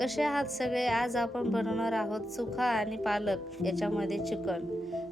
कसे आहात सगळे? आज आपण बनवणार आहोत सुखा आणि पालक याच्यामध्ये चिकन.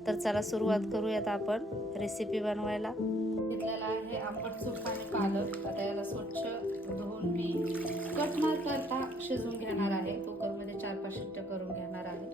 तर चला सुरुवात करूयात आपण रेसिपी बनवायला. घेतलेला आहे आपण चुका आणि पालक. आता याला स्वच्छ धुवून मी कट न करता शिजवून घेणार आहे. कुकरमध्ये चार पाच शिट्ट्या करून घेणार आहे.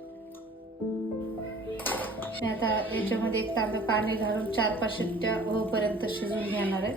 मी आता याच्यामध्ये एक तांबे पाणी घालून चार पाच शिट्ट्या होपर्यंत शिजवून घेणार आहे.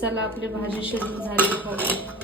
चला आपली भाजी शिजून झाली.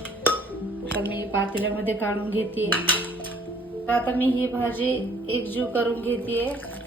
आता मी पातेल्यामध्ये काढून घेते तर आता मी ही भाजी एकजीव करून घेते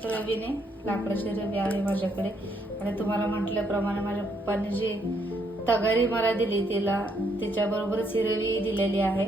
रवीने. लाकडाची रवी आहे माझ्याकडे. आणि तुम्हाला म्हटल्याप्रमाणे माझ्या पप्पाने जी तगारी मला दिली तिला त्याच्याबरोबरच ही रवी दिलेली आहे.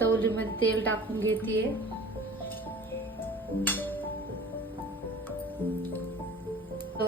तवलीमध्ये तेल टाकून घेते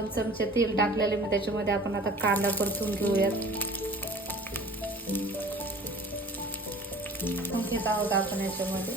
दोन चमचे तेल टाकलेले मी त्याच्यामध्ये आपण आता कांदा परतून घेऊयात. घेत आहोत आपण याच्यामध्ये.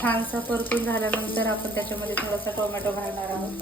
छानसा परतून झाल्यानंतर आपण त्याच्यामध्ये थोडासा टोमॅटो घालणार आहोत.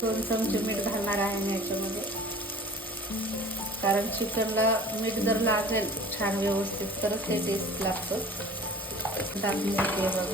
दोन चमचे मीठ घालणार आहे मी याच्यामध्ये. कारण चिकनला मीठ जर लागेल छान व्यवस्थित तरच ते टेस्ट लागतं. दाखवून घेते बघा.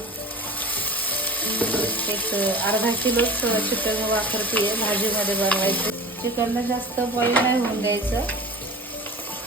एक अर्धा किलोच चिकन वापरते भाजीमध्ये बनवायचं. चिकनला जास्त बॉईल नाही होऊन द्यायचं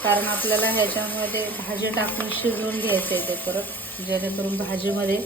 कारण आपल्याला ह्याच्यामध्ये भाजी टाकून शिजवून घ्यायचं आहे ते परत जेणेकरून भाजीमध्ये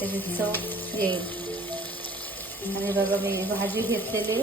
त्याची चव येईल. आणि बघा मी भाजी घेतलेली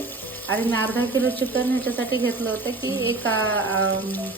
आणि मी अर्धा किलो चिकन ह्याच्यासाठी घेतलं होतं की एक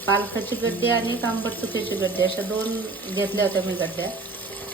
पालखाची गड्डी आणि एक आंबट चुकीची गड्डी अशा दोन घेतल्या होत्या मी गड्ड्या.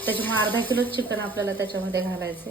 त्याच्यामुळे अर्धा किलो चिकन आपल्याला त्याच्यामध्ये घालायचे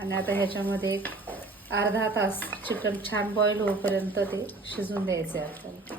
आणि आता ह्याच्यामध्ये एक अर्धा तास चिकन छान बॉईल होईपर्यंत ते शिजवून द्यायचे आपल्याला.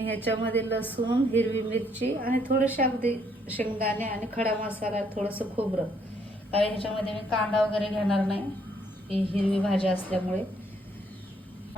ह्याच्यामध्ये लसूण हिरवी मिरची आणि थोडेसे अगदी शेंगदाणे आणि खडा मसाला थोडंसं खोबरं. कारण ह्याच्यामध्ये मी कांदा वगैरे घेणार नाही. ही हिरवी भाजी असल्यामुळे.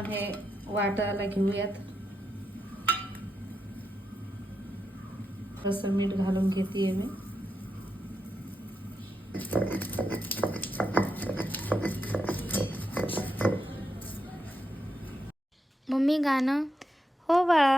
हे वाटायला घेऊयात. थोडंसं मीठ घालून घेते मी. मम्मी गाणं? हो बाळा.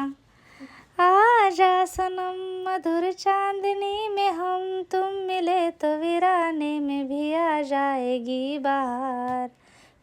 आजा सनम मधुर चांदनी में हम तुम मिले तो वीराने में भी आ जाएगी बाहर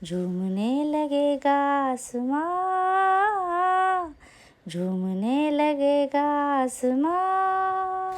झूमने लगेगा आसमां झूमने लगेगा आसमां।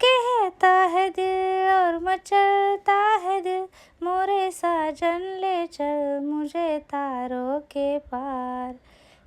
कहता है दिल और मचलता है दिल, मोरे साजन ले चल मुझे तारों के पार।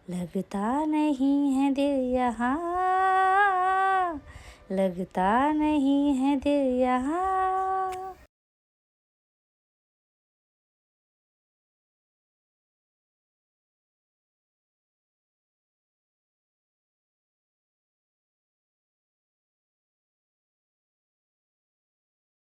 लगता नहीं है दिल यहाँ, लगता नहीं है दिल यहाँ।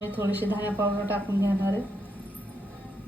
मी थोडीशी धण्या पावडर टाकून घेणार आहे.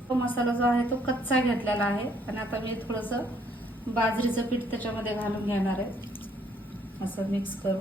तो मसाला जो आहे तो कच्चा घेतलेला आहे. आणि आता मी थोडंसं बाजरीचं पीठ त्याच्यामध्ये घालून घेणार आहे. असं मिक्स करू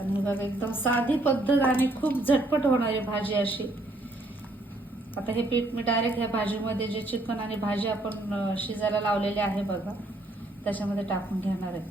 आणि हे बघा एकदम साधी पद्धत आणि खूप झटपट होणारी भाजी अशी. आता हे पीठ मी डायरेक्ट ह्या भाजीमध्ये जे चिकन आणि भाजी आपण शिजायला लावलेली आहे बघा त्याच्यामध्ये टाकून घेणार आहे.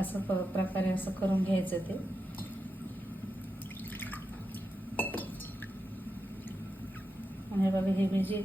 असं प- प्रकारे असं करून घ्यायचं ते. हे बघा हे मी जे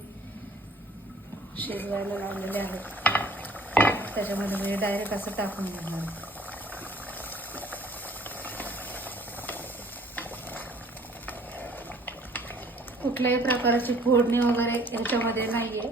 शिजवायला लावलेले आहेत. त्याच्यामध्ये म्हणजे मी डायरेक्ट असं टाकून घेणार. कुठल्याही प्रकारची फोडणी वगैरे ह्याच्यामध्ये नाहीये.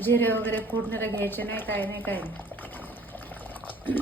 जिरे वगैरे फोडणीला घ्यायचे नाही काय नाही काय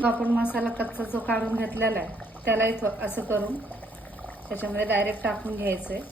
आपण मसाला कच्चा जो काढून घेतलेला आहे त्यालाही असं करून त्याच्यामध्ये डायरेक्ट टाकून घ्यायचं आहे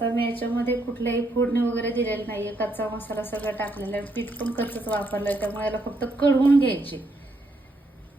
आता मी याच्यामध्ये कुठल्याही फोडणी वगैरे दिलेली आहे कच्चा मसाला सगळं टाकलेला आहे. पीठ पण कच्चंच आहे त्यामुळे याला फक्त कढवून घ्यायची.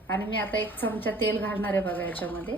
आणि मी आता एक चमचा तेल घालणार आहे बघा याच्यामध्ये.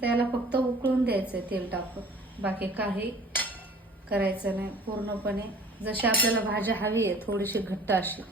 त्याला फक्त उकळून द्यायचं आहे तेल टाकून. बाकी काही करायचं नाही. पूर्णपणे जशी आपल्याला भाजी हवी आहे थोडीशी घट्ट अशी.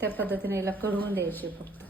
त्या पद्धतीने याला कढवून द्यायची फक्त.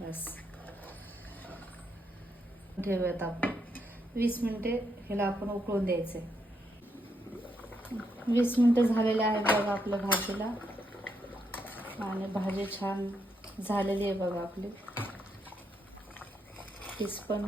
बस. ठेवूयात आपण. वीस मिनटे ह्याला आपण उकळून द्यायचे वीस मिनटं झालेले आहेत बघा आपल्या भाजीला. आणि भाजी छान झालेली आहे बघा आपली. पीस पण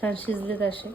छान शिजलेत असे.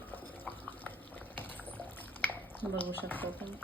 बघू शकता तुम्ही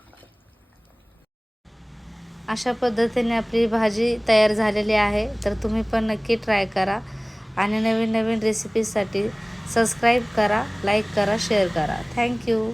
अशा पद्धतीने आपली भाजी तयार झालेली आहे. तर तुम्ही पण नक्की ट्राय करा. आणि नवीन नवीन रेसिपीसाठी सबस्क्राईब करा लाईक करा शेअर करा. Thank you